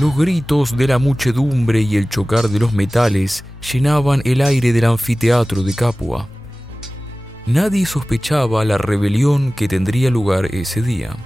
Los gritos de la muchedumbre y el chocar de los metales llenaban el aire del anfiteatro de Capua. Nadie sospechaba la rebelión que tendría lugar ese día.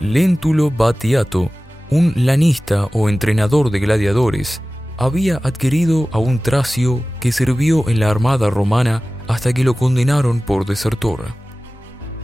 Léntulo Batiato, un lanista o entrenador de gladiadores, había adquirido a un tracio que sirvió en la armada romana hasta que lo condenaron por desertor.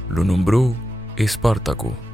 Lo nombró Espartaco.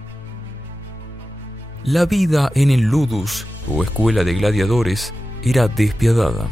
La vida en el Ludus, o escuela de gladiadores, era despiadada.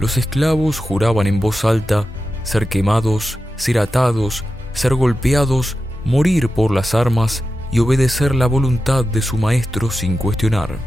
Los esclavos juraban en voz alta ser quemados, ser atados, ser golpeados, morir por las armas y obedecer la voluntad de su maestro sin cuestionar.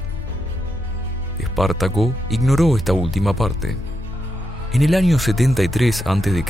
Espartaco ignoró esta última parte. En el año 73 a.C.,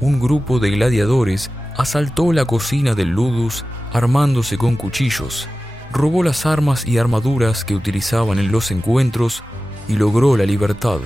un grupo de gladiadores asaltó la cocina del Ludus armándose con cuchillos robó las armas y armaduras que utilizaban en los encuentros y logró la libertad.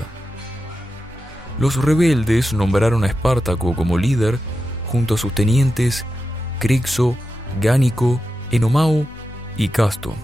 Los rebeldes nombraron a Espartaco como líder junto a sus tenientes Crixo, Gánico, Enomao y Casto.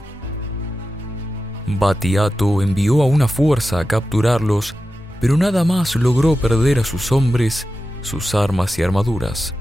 Batiato envió a una fuerza a capturarlos, pero nada más logró perder a sus hombres, sus armas y armaduras.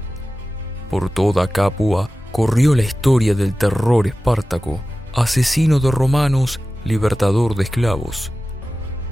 Por toda Capua corrió la historia del terror espartaco, asesino de romanos, libertador de esclavos.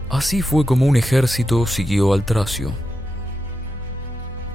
Así fue como un ejército siguió al Tracio.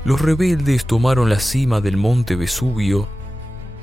Los rebeldes tomaron la cima del monte Vesubio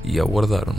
y aguardaron.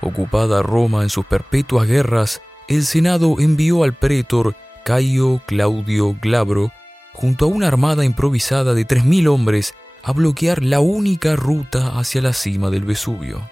Ocupada Roma en sus perpetuas guerras, el Senado envió al pretor Caio Claudio Glabro junto a una armada improvisada de 3.000 hombres a bloquear la única ruta hacia la cima del Vesubio.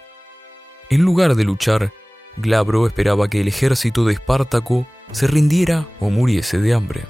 En lugar de luchar, Glabro esperaba que el ejército de Espartaco se rindiera o muriese de hambre.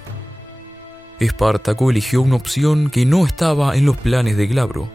Espartaco eligió una opción que no estaba en los planes de Glabro.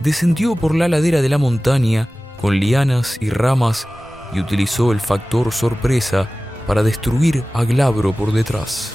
Descendió por la ladera de la montaña con lianas y ramas y utilizó el factor sorpresa para destruir a Glabro por detrás.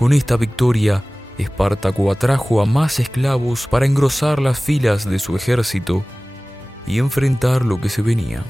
Con esta victoria, Espartaco atrajo a más esclavos para engrosar las filas de su ejército y enfrentar lo que se venía.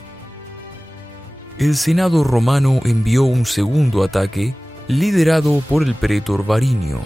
El Senado romano envió un segundo ataque liderado por el pretor Varinio.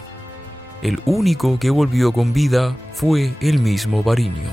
El único que volvió con vida fue el mismo Varinio.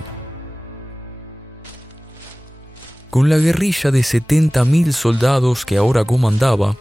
Con la guerrilla de 70.000 soldados que ahora comandaba,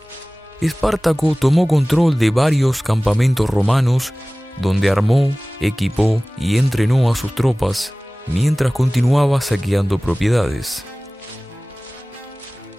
Espartaco tomó control de varios campamentos romanos donde armó, equipó y entrenó a sus tropas mientras continuaba saqueando propiedades.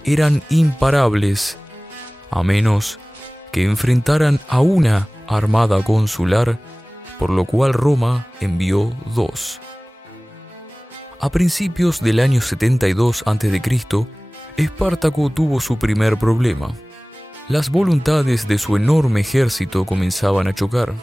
Eran imparables, a menos que enfrentaran a una armada consular, por lo cual Roma envió dos. A principios del año 72 a.C., Espartaco tuvo su primer problema las voluntades de su enorme ejército comenzaban a chocar.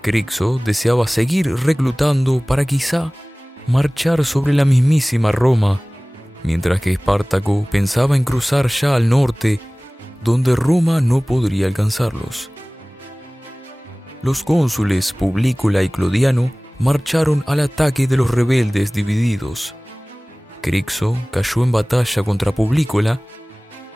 Crixo deseaba seguir reclutando para quizá marchar sobre la mismísima Roma, mientras que Espartaco pensaba en cruzar ya al norte, donde Roma no podría alcanzarlos. Los cónsules Publícula y Clodiano marcharon al ataque de los rebeldes divididos. Crixo cayó en batalla contra Publícula,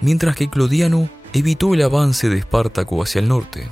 mientras que Clodiano evitó el avance de Espartaco hacia el norte.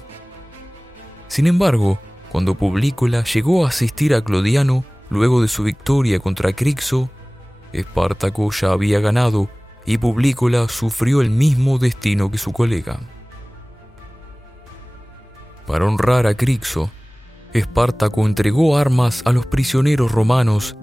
Sin embargo, cuando Publícola llegó a asistir a Clodiano luego de su victoria contra Crixo, Espartaco ya había ganado y Publícola sufrió el mismo destino que su colega. Para honrar a Crixo, Espartaco entregó armas a los prisioneros romanos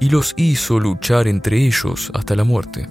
y los hizo luchar entre ellos hasta la muerte.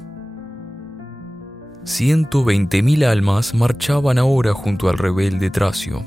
120.000 almas marchaban ahora junto al rebelde Tracio.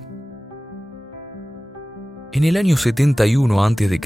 En el año 71 a.C.,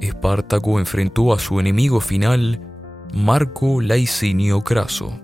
Espartaco enfrentó a su enemigo final, Marco Laicinio Craso.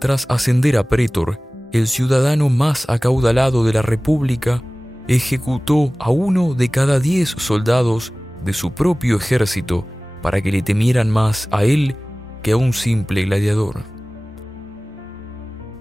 Tras ascender a pretor, el ciudadano más acaudalado de la República ejecutó a uno de cada diez soldados de su propio ejército para que le temieran más a él que a un simple gladiador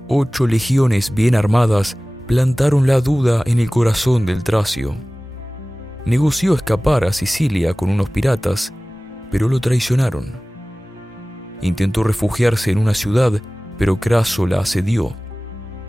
ocho legiones bien armadas plantaron la duda en el corazón del Tracio. negoció escapar a Sicilia con unos piratas, pero lo traicionaron. Intentó refugiarse en una ciudad, pero Craso la asedió.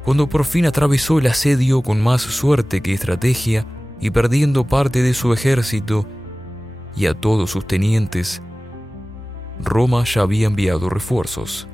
Cuando por fin atravesó el asedio con más suerte que estrategia y perdiendo parte de su ejército y a todos sus tenientes, Roma ya había enviado refuerzos.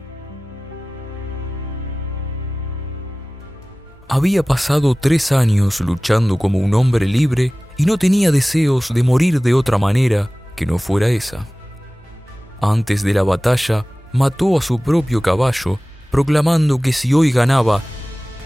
Había pasado tres años luchando como un hombre libre y no tenía deseos de morir de otra manera que no fuera esa. Antes de la batalla, mató a su propio caballo, proclamando que si hoy ganaba,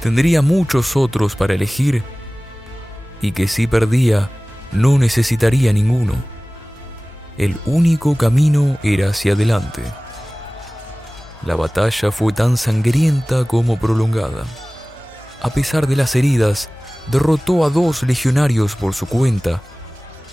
tendría muchos otros para elegir y que si perdía, no necesitaría ninguno. El único camino era hacia adelante. La batalla fue tan sangrienta como prolongada. A pesar de las heridas, derrotó a dos legionarios por su cuenta,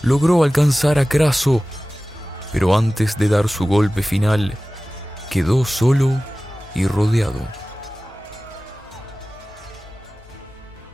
logró alcanzar a Craso, pero antes de dar su golpe final, quedó solo y rodeado.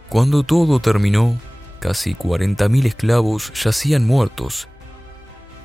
Cuando todo terminó, casi 40.000 esclavos yacían muertos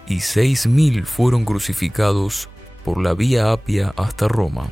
y 6.000 fueron crucificados por la vía Apia hasta Roma.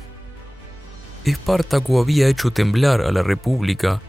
Espartaco había hecho temblar a la República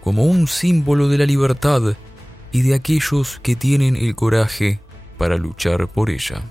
como un símbolo de la libertad y de aquellos que tienen el coraje para luchar por ella.